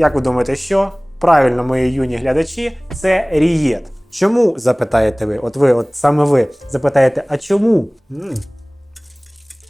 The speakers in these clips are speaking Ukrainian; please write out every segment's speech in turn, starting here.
як ви думаєте, що? Правильно, мої юні глядачі, це рієт. Чому запитаєте ви? От ви, от саме ви запитаєте, а чому? м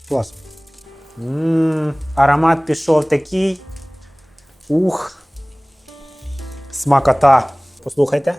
Клас. м аромат пішов такий. Ух. Смакота. Послухайте.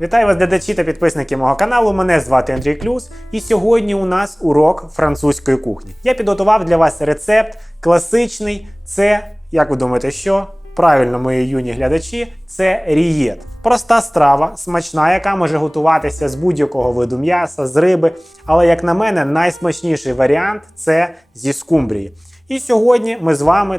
Вітаю вас, глядачі та підписники мого каналу. Мене звати Андрій Клюс, і сьогодні у нас урок французької кухні. Я підготував для вас рецепт класичний. Це, як ви думаєте, що? Правильно, мої юні глядачі, це рієт. Проста страва, смачна, яка може готуватися з будь-якого виду м'яса, з риби. Але, як на мене, найсмачніший варіант це зі скумбрії. І сьогодні ми з вами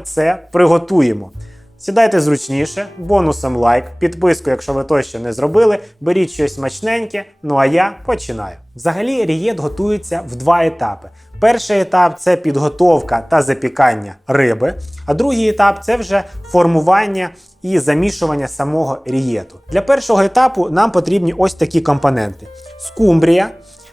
це приготуємо. Сідайте зручніше, бонусом лайк, підписку, якщо ви то не зробили, беріть щось смачненьке. Ну а я починаю. Взагалі, рієт готується в два етапи. Перший етап це підготовка та запікання риби, а другий етап це вже формування і замішування самого рієту. Для першого етапу нам потрібні ось такі компоненти: скумбрія,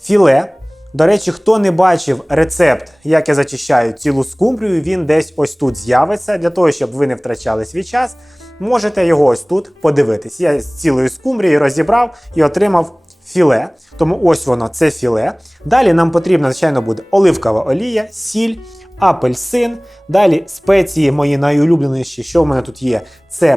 філе. До речі, хто не бачив рецепт, як я зачищаю цілу скумбрію, він десь ось тут з'явиться. Для того, щоб ви не втрачали свій час, можете його ось тут подивитись. Я з цілої скумбрії розібрав і отримав філе. Тому ось воно, це філе. Далі нам потрібна, звичайно, буде оливкова олія, сіль, апельсин. Далі спеції мої найулюбленіші, що в мене тут є, це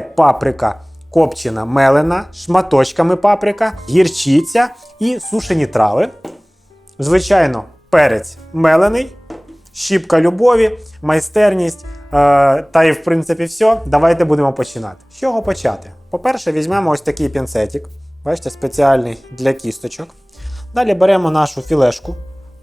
паприка. Копчена мелена, шматочками паприка, гірчиця і сушені трави. Звичайно, перець мелений, щіпка любові, майстерність е, та і в принципі все. Давайте будемо починати. З чого почати? По-перше, візьмемо ось такий пінцетик, бачите, спеціальний для кісточок. Далі беремо нашу філешку.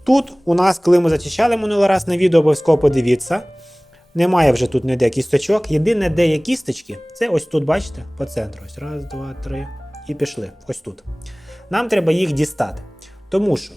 Тут у нас, коли ми зачищали минулий раз на відео, обов'язково подивіться. Немає вже тут ніде кісточок. Єдине, де є кісточки, це ось тут, бачите, по центру. Ось раз, два, три. І пішли. Ось тут. Нам треба їх дістати. Тому що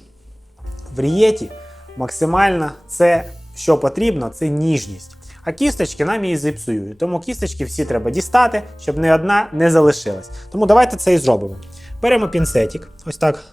в рієті максимально це, що потрібно, це ніжність. А кісточки нам її зіпсують. Тому кісточки всі треба дістати, щоб ні одна не залишилась. Тому давайте це і зробимо. Беремо пінцетик, ось так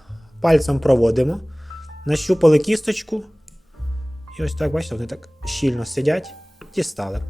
пальцем проводимо, нащупали кісточку. І ось так, бачите, вони так щільно сидять, дістали.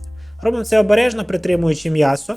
Робимо це обережно, притримуючи м'ясо,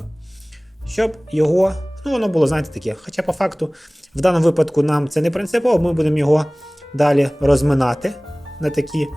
щоб його, ну воно було, знаєте, таке. Хоча по факту, в даному випадку нам це не принципово, ми будемо його далі розминати на такі,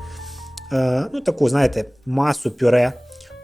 е, ну, таку, знаєте, масу пюре.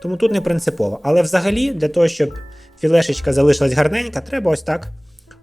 Тому тут не принципово. Але взагалі, для того, щоб філешечка залишилась гарненька, треба ось так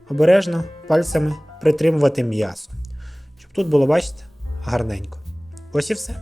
обережно пальцями притримувати м'ясо. Щоб тут було, бачите, гарненько. Ось і все.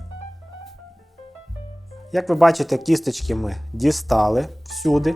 Як ви бачите, кісточки ми дістали всюди.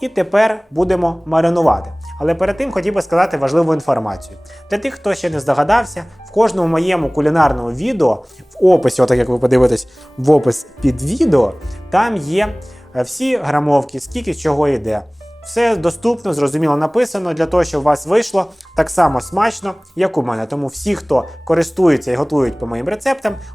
І тепер будемо маринувати. Але перед тим хотів би сказати важливу інформацію. Для тих, хто ще не здогадався, в кожному моєму кулінарному відео, в описі, отак як ви подивитесь, в опис під відео, там є е, всі грамовки, скільки чого йде. Все доступно, зрозуміло написано для того, щоб у вас вийшло так само смачно, як у мене. Тому всі, хто користується і готують по моїм рецептам,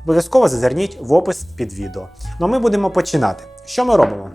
обов'язково зазирніть в опис під відео. Ну а ми будемо починати. Що ми робимо?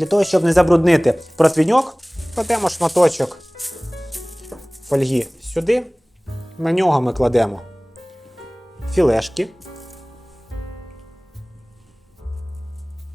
Для того, щоб не забруднити противіньок, кладемо шматочок фольги сюди. На нього ми кладемо філешки.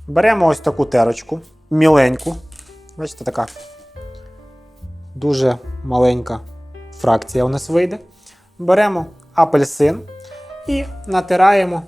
Беремо ось таку терочку, міленьку. Бачите, така дуже маленька фракція у нас вийде. Беремо апельсин і натираємо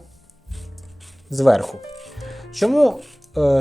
зверху. Чому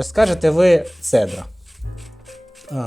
скажете ви цедра?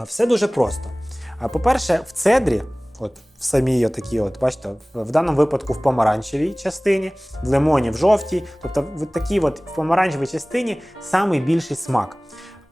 Все дуже просто. А, По-перше, в цедрі, от в самій отакій, от, бачите, в даному випадку в помаранчевій частині, в лимоні, в жовтій, тобто в такій от в помаранчевій частині найбільший смак.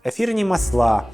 Ефірні масла,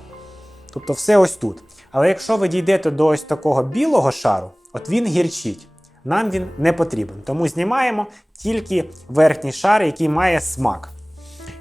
тобто все ось тут. Але якщо ви дійдете до ось такого білого шару, от він гірчить. Нам він не потрібен. Тому знімаємо тільки верхній шар, який має смак.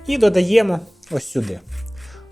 І додаємо ось сюди.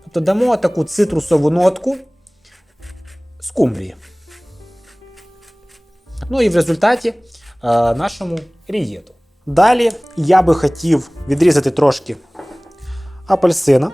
Тобто дамо таку цитрусову нотку скумбрії. Ну і в результаті е, нашому рієту. Далі я би хотів відрізати трошки апельсина.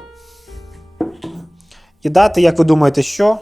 І дати, як ви думаєте, що?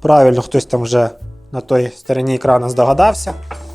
Правильно, хтось там вже на той стороні екрану здогадався.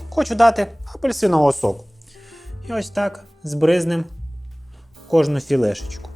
Хочу дати апельсинового соку. І ось так збризнем кожну філешечку.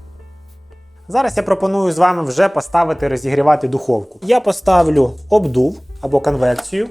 Зараз я пропоную з вами вже поставити розігрівати духовку. Я поставлю обдув або конвекцію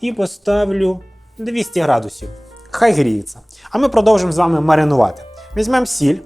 і поставлю 200 градусів. Хай гріється. А ми продовжимо з вами маринувати. Візьмемо сіль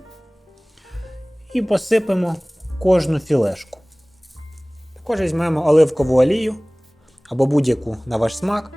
і посипемо кожну філешку. Також візьмемо оливкову олію або будь-яку на ваш смак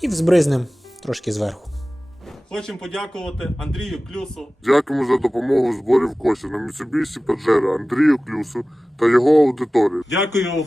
і взбризнемо трошки зверху. Хочемо подякувати Андрію Клюсу, Дякуємо за допомогу зборів зборі коштів на Mitsubishi Pajero Андрію Клюсу та його аудиторії. дякую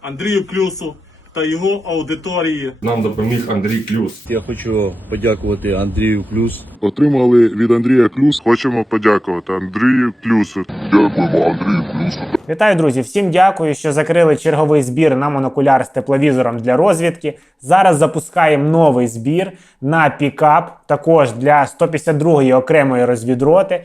Андрію Клюсу та його аудиторії. Нам допоміг Андрій Клюс. Я хочу подякувати Андрію Плюс Отримали від Андрія Клюс. Хочемо подякувати Андрію Клюсу. Дякуємо Андрію Клюсу. Вітаю, друзі! Всім дякую, що закрили черговий збір на монокуляр з тепловізором для розвідки. Зараз запускаємо новий збір на пікап. Також для 152-ї окремої розвідроти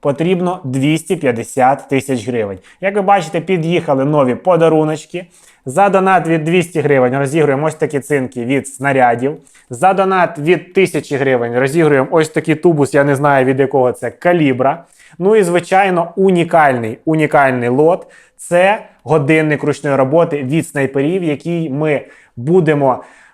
потрібно 250 тисяч гривень. Як ви бачите, під'їхали нові подаруночки. За донат від 200 гривень розігруємо ось такі цинки від снарядів. За донат від 1000 гривень розігруємо ось такий тубус, я не знаю від якого це калібра. Ну і звичайно, унікальний унікальний лот це годинник ручної роботи від снайперів, який ми будемо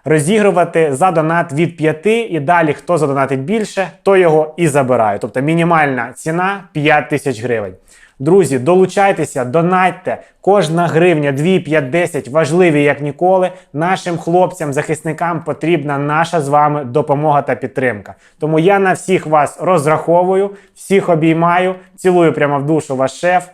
розігрувати за донат від 5 і далі хто задонатить більше, то його і забирає. Тобто мінімальна ціна 5 тисяч гривень. Друзі, долучайтеся, донатьте. Кожна гривня 2, 5, 10 важливі як ніколи. Нашим хлопцям, захисникам потрібна наша з вами допомога та підтримка. Тому я на всіх вас розраховую, всіх обіймаю, цілую прямо в душу ваш шеф.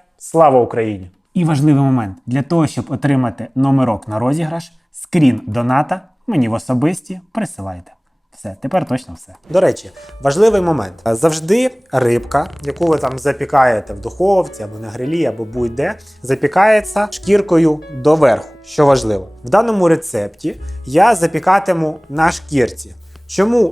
Слава Україні! І важливий момент для того, щоб отримати номерок на розіграш, скрін доната мені в особисті присилайте. Все, тепер точно все. До речі, важливий момент. Завжди рибка, яку ви там запікаєте в духовці або на грилі, або будь-де, запікається шкіркою доверху, що важливо. В даному рецепті я запікатиму на шкірці. Чому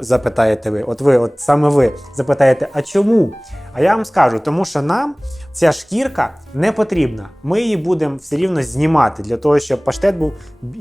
запитаєте ви? От ви, от саме ви запитаєте, а чому? А я вам скажу, тому що нам ця шкірка не потрібна. Ми її будемо все рівно знімати для того, щоб паштет був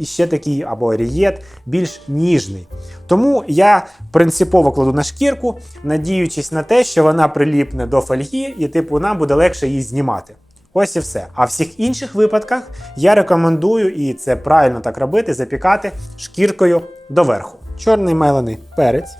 ще такий або рієт більш ніжний. Тому я принципово кладу на шкірку, надіючись на те, що вона приліпне до фольги, і типу нам буде легше її знімати. Ось і все. А в всіх інших випадках я рекомендую, і це правильно так робити, запікати шкіркою доверху. Чорний мелений перець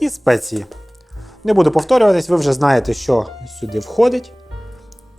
і спеції. Не буду повторюватись, ви вже знаєте, що сюди входить.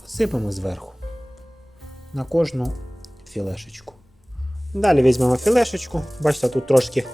Посипемо зверху на кожну філешечку. Далі візьмемо філешечку. Бачите, тут трошки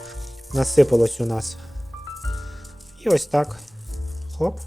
насипалось у нас. І ось так. Хоп.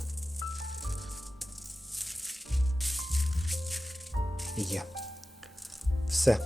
Є. Все.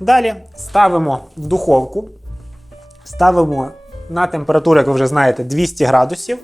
Далі ставимо в духовку. Ставимо на температуру, як ви вже знаєте, 200 градусів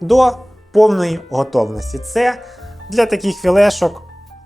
до повної готовності. Це для таких філешок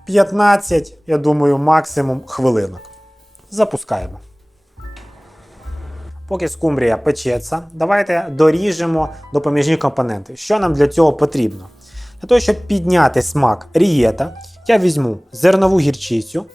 15, я думаю, максимум хвилинок. Запускаємо. Поки скумбрія печеться, давайте доріжемо допоміжні компоненти. Що нам для цього потрібно? Для того, щоб підняти смак рієта, я візьму зернову гірчицю,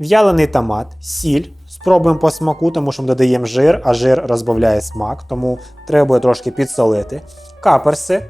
в'ялений томат, сіль. Спробуємо по смаку, тому що ми додаємо жир, а жир розбавляє смак, тому треба буде трошки підсолити. Каперси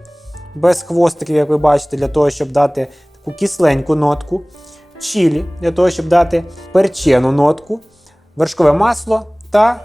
без хвостиків, як ви бачите, для того, щоб дати таку кисленьку нотку. Чілі для того, щоб дати перчену нотку, вершкове масло та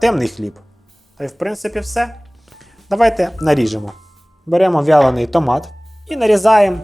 темний хліб. Та й в принципі все. Давайте наріжемо. Беремо в'ялений томат і нарізаємо,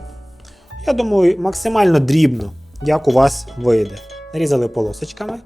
я думаю, максимально дрібно, як у вас вийде. Нарізали полосочками.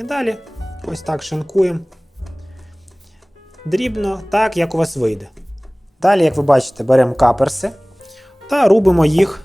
І далі ось так шинкуємо. Дрібно, так, як у вас вийде. Далі, як ви бачите, беремо каперси та рубимо їх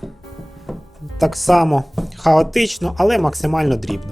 так само хаотично, але максимально дрібно.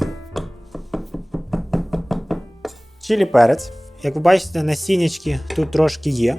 Чилі перець. Як ви бачите, насіннячки тут трошки є.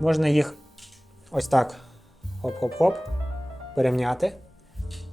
Можна їх ось так хоп-хоп-хоп, перемняти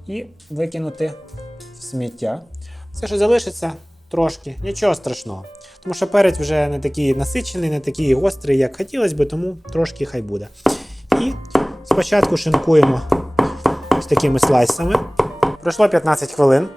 і викинути в сміття. Все, що залишиться, трошки, нічого страшного. Тому що перець вже не такий насичений, не такий гострий, як хотілося би, тому трошки хай буде. І спочатку шинкуємо ось такими слайсами. Пройшло 15 хвилин.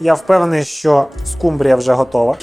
Я впевнений, що скумбрія вже готова.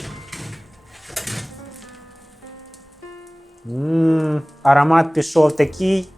Ммм, аромат пішов такий.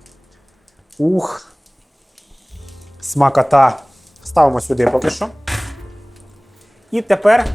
Ух. Смакота. Ставимо сюди поки що. І тепер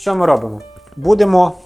що ми робимо? Будемо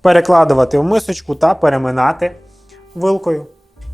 перекладувати в мисочку та переминати вилкою.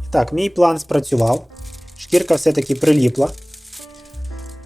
І так, мій план спрацював. Шкірка все-таки приліпла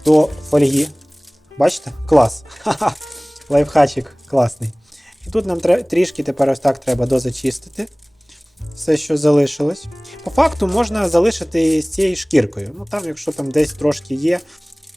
до фольги. Бачите? Клас. Ха-ха. Лайфхачик класний. І тут нам трішки тепер ось так треба дозачистити все, що залишилось. По факту можна залишити з цією шкіркою. Ну там, якщо там десь трошки є,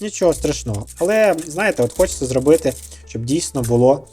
нічого страшного. Але, знаєте, от хочеться зробити, щоб дійсно було.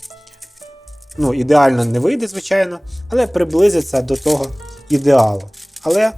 Ну, ідеально не вийде, звичайно, але приблизиться до того ідеалу. Але,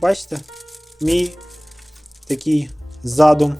бачите, мій такий задум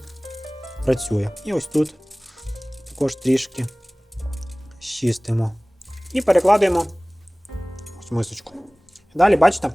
працює. І ось тут також трішки щистимо. І перекладуємо ось мисочку. Далі, бачите?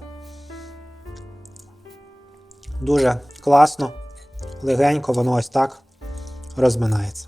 Дуже класно, легенько воно ось так розминається.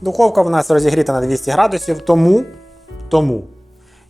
Духовка в нас розігріта на 200 градусів, тому, тому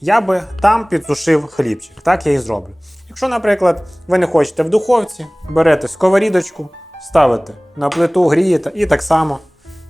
я би там підсушив хлібчик. Так я і зроблю. Якщо, наприклад, ви не хочете в духовці, берете сковорідочку, ставите на плиту, грієте і так само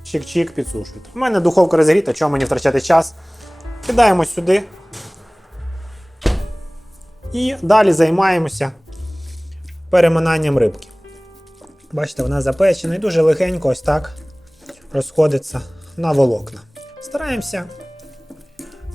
чик-чик підсушуєте. У мене духовка розігріта, чому мені втрачати час? Кидаємо сюди. І далі займаємося переминанням рибки. Бачите, вона запечена і дуже легенько ось так розходиться на волокна. Стараємося,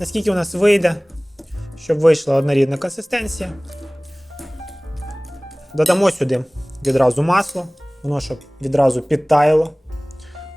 наскільки у нас вийде, щоб вийшла однорідна консистенція. Додамо сюди відразу масло, воно щоб відразу підтаяло,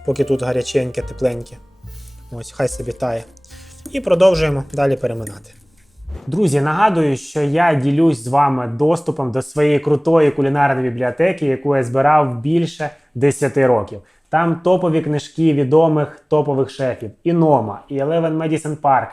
поки тут гаряченьке, тепленьке. Ось, хай собі тає. І продовжуємо далі переминати. Друзі, нагадую, що я ділюсь з вами доступом до своєї крутої кулінарної бібліотеки, яку я збирав більше 10 років. Там топові книжки відомих топових шефів: і Нома, і Eleven Medicine Park,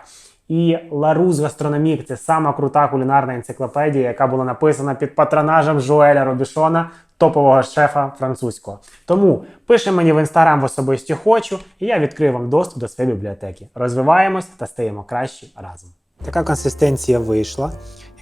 і Ларус Гастрономік. Це сама крута кулінарна енциклопедія, яка була написана під патронажем Жуеля Робішона, топового шефа французького. Тому пиши мені в інстаграм в особисті хочу, і я відкрию вам доступ до своєї бібліотеки. Розвиваємось та стаємо кращі разом. Така консистенція вийшла.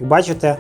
Як бачите,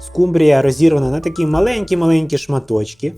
скумбрія розірвана на такі маленькі-маленькі шматочки.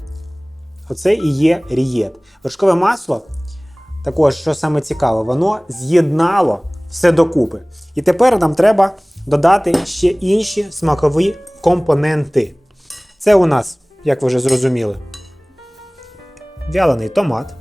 Оце і є рієт. Вершкове масло, також, що саме цікаво, воно з'єднало все докупи. І тепер нам треба додати ще інші смакові компоненти. Це у нас, як ви вже зрозуміли, вялений томат,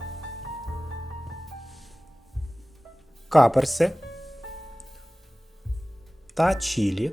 каперси та чілі.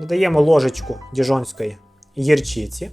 Додаємо ложечку діжонської гірчиці.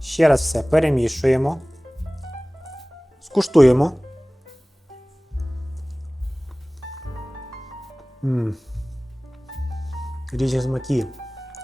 Ще раз все перемішуємо. Скуштуємо. Ммм. Різні смаки.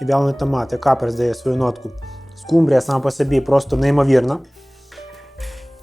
І вялений томат, і каперс дає свою нотку. Скумбрія сама по собі просто неймовірна.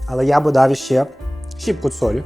Але я би дав ще щіпку солі.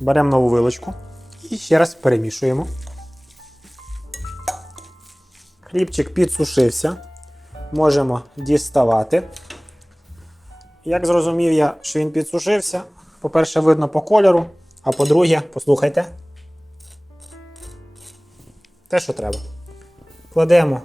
Беремо нову вилочку і ще раз перемішуємо. Хлібчик підсушився. Можемо діставати. Як зрозумів я, що він підсушився, по-перше, видно по кольору, а по-друге, послухайте. Те, що треба. Кладемо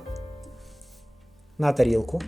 на тарілку.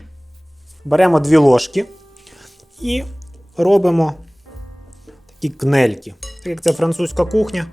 Беремо дві ложки і робимо такі кнельки. Так як це французька кухня,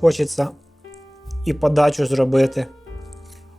хочеться і подачу зробити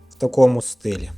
в такому стилі.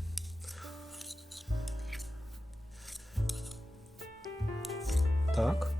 Так.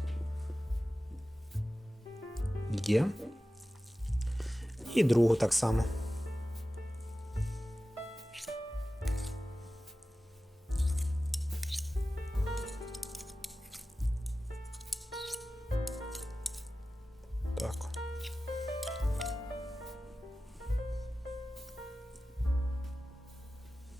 Є. І другу так само.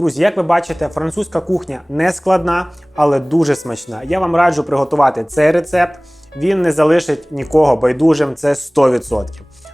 Друзі, як ви бачите, французька кухня не складна, але дуже смачна. Я вам раджу приготувати цей рецепт. Він не залишить нікого байдужим, це 100%.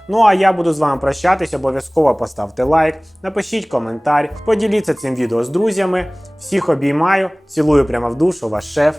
Ну а я буду з вами прощатись. Обов'язково поставте лайк, напишіть коментар, поділіться цим відео з друзями. Всіх обіймаю, цілую прямо в душу, ваш шеф.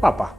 Па-па!